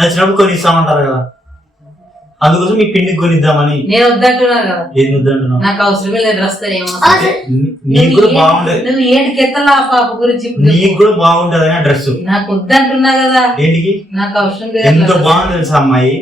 నచ్చినప్పుడు కొని ఇస్తామంటారు కదా. అందుకోసం మీ పిండికి కొనిద్దామని. నేను వద్దంటున్నా కదా. ఏం వద్దంటున్నావు? నాకు అవసరమే లేదు డ్రెస్ నీకు కూడా బాగుండదు నువ్వు పాప గురించి నీకు కూడా బాగుంటది అని డ్రెస్. నాకు వద్దంటున్నా కదా. ఏంటికి? నాకు అవసరం లేదు ఎంత అట్లా. బాగుంది తెలుసా అమ్మాయి?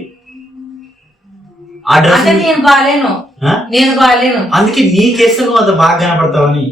ఆ డ్రెస్ అంటే నేను బాలేను ఆ? నేను బాలేను అందుకే నీకేస్తే నువ్వు అంత బాగా కనపడతావని?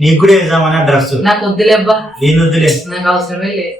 నీకు కూడా వేద్దామని ఆ డ్రెస్. నాకు వద్దులేబ్బా. ఏం వద్దులే? నాకు అవసరమే లేదు.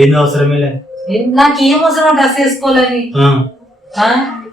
ఏం అవసరమే లే ఏం- నాకు అవసరం డ్రెస్ వేసుకోవాలని?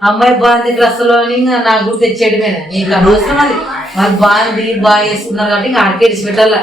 అమ్మాయి బాగుంది డ్రెస్లో అని ఇంకా నాకు కూడా తెచ్చేయడమేనా నీకు అనవసరం అది. మరి బాగుంది బాగా వేసుకున్నారు కాబట్టి ఇంకా ఇడిచి పెట్టాల?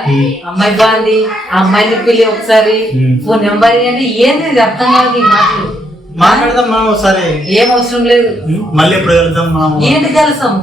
అమ్మాయి బాగుంది అమ్మాయిని పిల్లి ఒకసారి. ఫోన్ నెంబర్ అంటే ఏంది అర్థం కాదు మాటలు. మాట్లాడదాం మనం ఒకసారి. ఏం అవసరం లేదు? మళ్ళీ ఎప్పుడు మనం? ఏంటి కలుసాం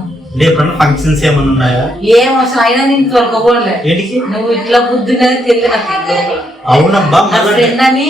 ఎప్పుడన్నా ఫంక్షన్స్ ఏమైనా ఉన్నాయా? ఏం అవసరం? అయినా నేను త్వరకపోలే ఏంటికి? నువ్వు ఇట్లా బుద్ధి ఉన్నది తెలియదు నాకు. అవునబ్బా నా ఫ్రెండ్ అని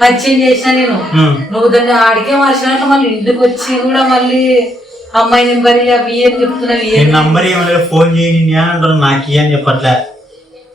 పరిచయం చేసిన నేను. నువ్వు దాన్ని ఆడికే మర్చినట్టు మళ్ళీ ఇంటికి వచ్చి కూడా మళ్ళీ అమ్మాయి నెంబర్ అవి ఏం చెప్తున్నావు నేను ఏం నంబర్ ఏమైనా ఫోన్ చేయని అంటారు నాకు అని చెప్పట్లే.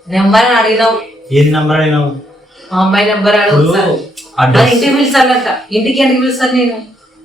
నెంబర్ అని అడిగినావు. ఏది నంబర్ ఆ అమ్మాయి నెంబర్ అడుగుతాను ఇంటికి పిలిచాలంట ఇంటికి ఎందుకు పిలుస్తాను నేను?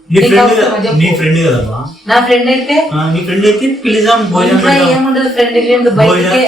నీ నీకు ఫ్రెండ్ అవసరమా చెప్పు. నీ ఫ్రెండ్ కదమ్మా? నా ఫ్రెండ్ అయితే? ఆ, నీ ఫ్రెండ్ అయితే పిలిచాం భోజనం. ఏముండదు ఫ్రెండ్ బయటకే.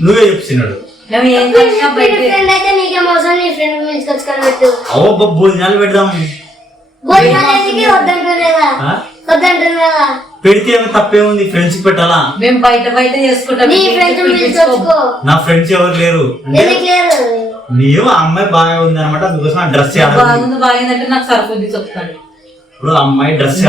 నువ్వే చెప్తున్నాడు. భోజనాలు పెడదాం. పెడితే ఏమో తప్పేముంది ఫ్రెండ్స్ పెట్టాలా? మేము బయట బయట చేసుకుంటాం. నీ ఫ్రెండ్స్ ఎవరు లేరు? నీవు అమ్మాయి బాగా ఉంది అనమాట అందుకోసం డ్రెస్ బాగుంది బాగుందంటే నాకు సరిపోద్ది చెప్తాను ఇప్పుడు అమ్మాయి డ్రెస్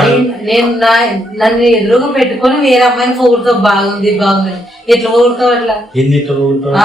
నేను- నా నన్ను ఎదురుగా పెట్టుకొని వేరే అమ్మాయిని పొగుడుతావు బాగుంది బాగుంది. ఎట్లా పొగుడుతావు అట్లా? ఎన్ని ఇట్లా పోగొట్టావు? ఆ?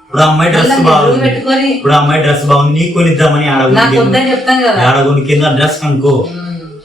ఇప్పుడు అమ్మాయి డ్రెస్ బాగుంది. ఇప్పుడు అమ్మాయి డ్రెస్ బాగుంది నీకు కొనిద్దామని వద్దని చెప్తాను కదా. డ్రెస్.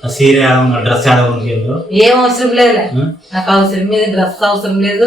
ఆ సీర డ్రెస్ ఆడగొని కింద? ఏం అవసరం లేదులే. నాకు అవసరం లేదు డ్రెస్ అవసరం లేదు.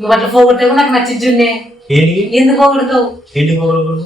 నువ్వు అట్లా పోగొట్టే నాకు నచ్చించున్నే ఏంటి? ఎందుకు పోగొడతావు? ఏంటి పొగడకూడదు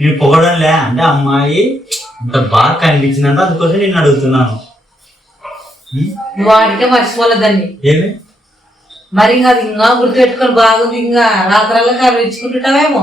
నేను పొగడంలే అంటే అమ్మాయి ఇంత బాగా కనిపించిందంటే అందుకోసం నేను అడుగుతున్నాను. ఆడికే మర్చిపోలేదాన్ని ఏమి? మరి ఇంకా అది ఇంకా గుర్తు పెట్టుకొని బాగుంది ఇంకా రాత్రల్లా కర్రీ ఇచ్చుకుంటుంటావేమో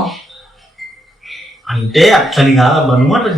అంటే అట్లని కాదబ్బా నువ్వు అట్లా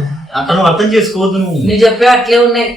నువ్వు అర్థం చేసుకోవద్దు నువ్వు. నువ్వు చెప్పే అట్లే ఉన్నాయి.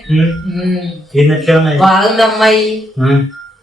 ఏంది అట్లే ఉన్నాయి? బాగుంది అమ్మాయి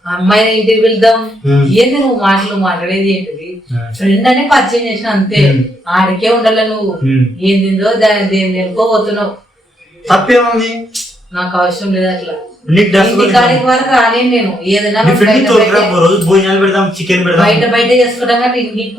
అమ్మాయిని ఇంటికి వెళ్దాం. ఏంది నువ్వు మాటలు మాట్లాడేది ఏంటిది. ఫ్రెండ్ అని పరిచయం చేసిన అంతే. ఆడికే ఉండాలి నువ్వు. ఏందిందో దాని దేని దేనికో పోతున్నావు తప్పేముంది? నాకు అవసరం లేదు అట్లా. వరకు రాలేను నేను. ఏదైనా బయట బయట భోజనాలు పెడదాం చికెన్ పెడదాం. ఇంటికి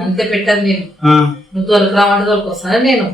అంతే పెట్టదు నేను. నువ్వు తోలకు రావంటే తోలుకొస్తాను నేను?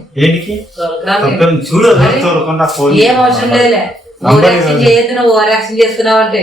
ఏం అవసరం లేదులే. ఓవర్ నంబర్ యాక్షన్ ఇవ్వండి. చేయొద్దు నువ్వు ఓవర్ యాక్షన్ చేస్తున్నావు అంటే.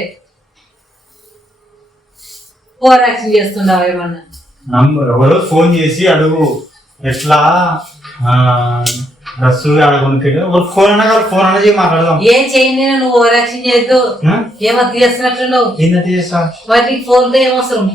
ఓవర్ యాక్షన్ చేస్తున్నావు ఏమన్నా? నంబర్ ఎవరో ఫోన్ చేసి అడుగు. ఎట్లా? డ్రెస్ అడగొనికాడు ఒక ఫోన్ అన్నా కాదు ఫోన్ అన్నా చేయి మాట్లాడదాం. ఏం చేయని నువ్వు ఓవర్ యాక్షన్ చేయొద్దు? ఏమో తీస్తున్నట్లున్నావు. ఏంటంటే చేస్తా? వాటికి ఫోన్తో ఏం అవసరం?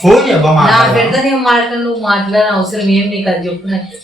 ఫోన్ చెప్పా నా పెడితే నేను మాట్లాడు నువ్వు మాట్లాడిన అవసరం ఏం నీకు అది చెప్పినట్టు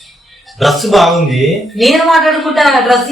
డ్రెస్ బాగుంది. నేను మాట్లాడుకుంటా డ్రెస్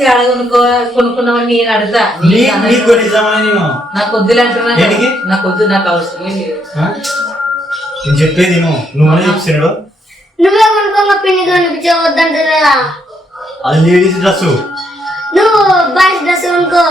కొనుక్కున్నామని నేను అడుగుతా. నీ నీకు అనను. నీకు నిజమని నేను? నాకు వద్దులే అంటున్నా? నాకు వద్దు నాకు అవసరమే ఆ? నేను చెప్పేది నువ్వు చెప్తున్నాడు. నువ్వే కొనుక్కోగా పిండి కొనిపించే వద్దంటున్నారా అది లేడీస్ డ్రెస్ నువ్వు బాయ్స్ డ్రెస్ కొనుక్కో.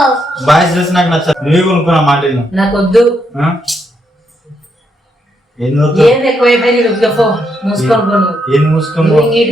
బాయ్స్ డ్రెస్ నాకు నచ్చదు నువ్వే కొనుక్కున్నా మాట. నాకు వద్దు.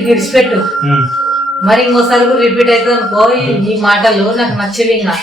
విడిచిపెట్టు. మరి ఇంకోసారి కూడా రిపీట్ అవుతుంది అనుకో ఈ- మాటలు నాకు నచ్చవి ఇంకా.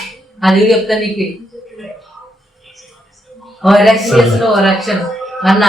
అది చెప్తా నీకు. ఓ రక్షణ చేస్తున్నావు ఓ రక్షణ అని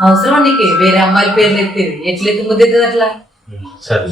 అవసరం నీకు? వేరే అమ్మాయిల పేర్లు ఎత్తేది. ఎట్లా ఎత్తి ముద్దెత్తది అట్లా?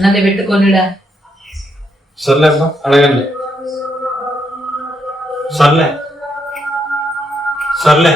నన్ను పెట్టుకొనిడా? సర్లే అడగండి. సర్లే. సర్లే